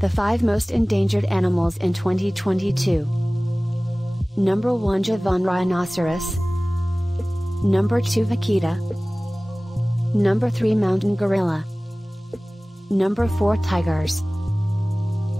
The 5 most endangered animals in 2022. Number 1 Javan Rhinoceros. Number 2 Vaquita. Number 3 Mountain Gorilla. Number 4 Tigers.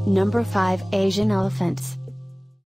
Number 5 Asian Elephants.